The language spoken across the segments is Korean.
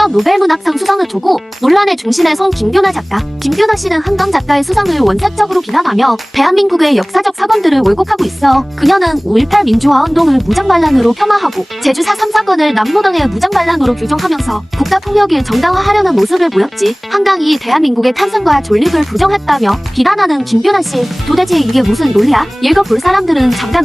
한강 노벨문학상 수상을 두고 논란의 중심에 선 김규나 작가. 김규나 씨는 한강 작가의 수상을 원색적으로 비난하며 대한민국의 역사적 사건들을 왜곡하고 있어. 그녀는 5.18 민주화 운동을 무장반란으로 폄하하고 제주 4.3 사건을 남노당의 무장반란으로 규정하면서 국가통역을 정당화하려는 모습을 보였지. 한강이 대한민국의 탄생과 존립을 부정했다며 비난하는 김규나 씨. 도대체 이게 무슨 논리야? 읽어볼 사람들은 잠깐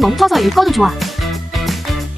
멈춰서 읽어도 좋아.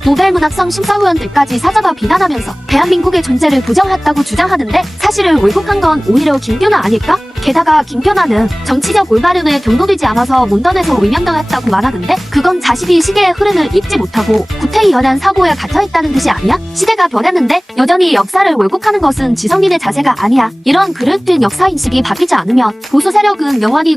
노벨문학상 심사위원들까지 사자가 비난하면서 대한민국의 존재를 부정했다고 주장하는데 사실을 왜곡한 건 오히려 김규나 아닐까? 게다가 김규나는 정치적 올바름에 경도되지 않아서 문던에서 의명당했다고 말하는데 그건 자신이 시대의 흐름을 읽지 못하고 구태의연한 사고에 갇혀있다는 뜻이 아니야? 시대가 변했는데 여전히 역사를 왜곡하는 것은 지성인의 자세가 아니야. 이런 그릇된 역사인식이 바뀌지 않으면 보수 세력은 영원히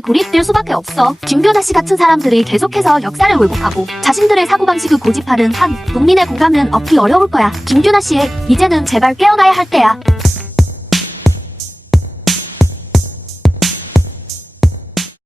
고립될 수밖에 없어. 김규나 씨 같은 사람들이 계속해서 역사를 왜곡하고 자신들의 사고방식을 고집하는 한 국민의 공감은 얻기 어려울 거야. 김규나 씨, 이제는 제발 깨어나야 할 때야.